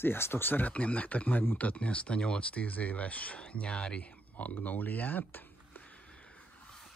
Sziasztok! Szeretném nektek megmutatni ezt a 8-10 éves nyári magnóliát,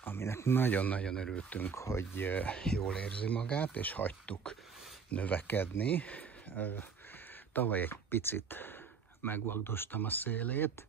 aminek nagyon-nagyon örültünk, hogy jól érzi magát, és hagytuk növekedni. Tavaly egy picit megvagdostam a szélét,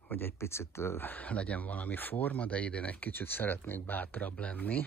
hogy egy picit legyen valami forma, de idén egy kicsit szeretnék bátrabb lenni.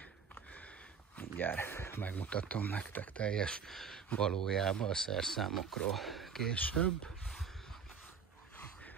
Mindjárt megmutatom nektek teljes valójában a szerszámokról később.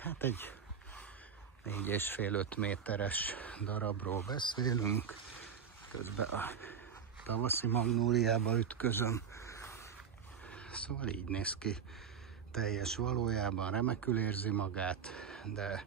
Hát egy 4,5-5 méteres darabról beszélünk. Közben a tavaszi magnóliába ütközöm. Szóval így néz ki teljes valójában, remekül érzi magát, de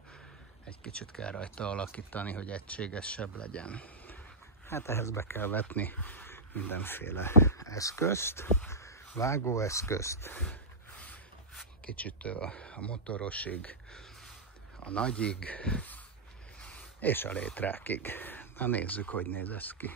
egy kicsit kell rajta alakítani, hogy egységesebb legyen. Hát ehhez be kell vetni mindenféle eszközt, vágóeszközt, kicsit a motorosig, a nagyig, és a létrákig. Na nézzük, hogy néz ez ki.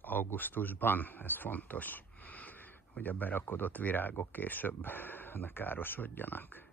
Augusztusban, ez fontos, hogy a berakodott virágok később ne károsodjanak.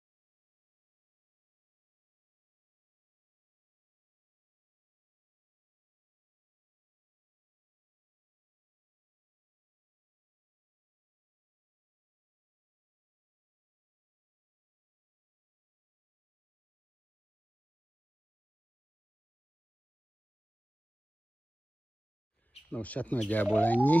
Nos, hát nagyjából ennyi.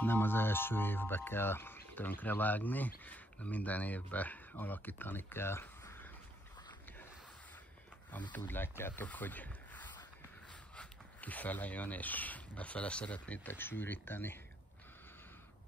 Nem az első évbe kell tönkre vágni, de minden évben alakítani kell, amit úgy látjátok, hogy kifele jön, és befele szeretnétek sűríteni.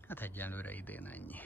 Hát egyelőre idén ennyi.